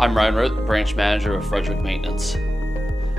I'm Ryan Rote, branch manager of Frederick Maintenance.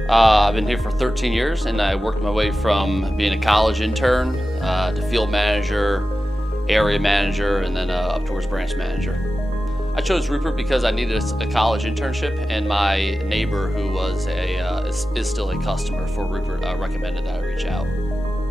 Uh, I've been here for 13 years and I worked my way from being a college intern uh, to field manager, area manager, and then uh, up towards branch manager. I chose Ruppert because I needed a, college internship and my neighbor who was a, uh, is, is, still a customer for Ruppert uh, recommended that I reach out.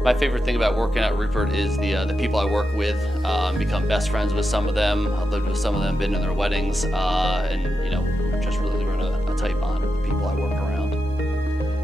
My favorite thing about working at Ruppert is the, uh, the people I work with. Um, become best friends with some of them. I've lived with some of them, been in their weddings, uh, and you know, just really learn a, a tight bond with the people I work around.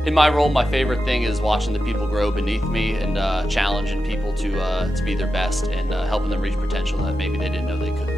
In my role, my favorite thing is watching the people grow beneath me and uh, challenging people to, uh, to be their best and uh, helping them reach potential that maybe they didn't know they could.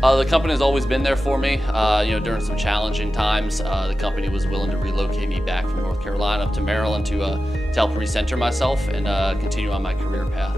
Uh, the company has always been there for me. Uh, you know, during some challenging times, uh, the company was willing to relocate me back from North Carolina up to Maryland to, uh, to help recenter myself and uh, continue on my career path.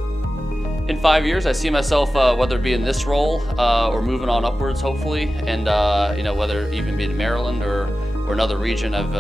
In five years, I see myself, uh, whether it be in this role or moving on upwards, hopefully, and you know, whether even be in Maryland or, or another region. I've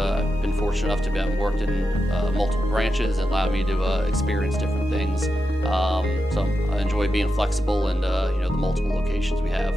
been fortunate enough to be worked in multiple branches and allowed me to experience different things. Um, so I enjoy being flexible and you know the multiple locations we have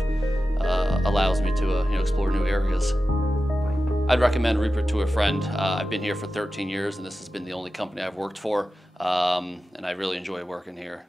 uh, allows me to uh, you know, explore new areas. I'd recommend Ruppert to a friend. Uh, I've been here for 13 years and this has been the only company I've worked for um, and I really enjoy working here.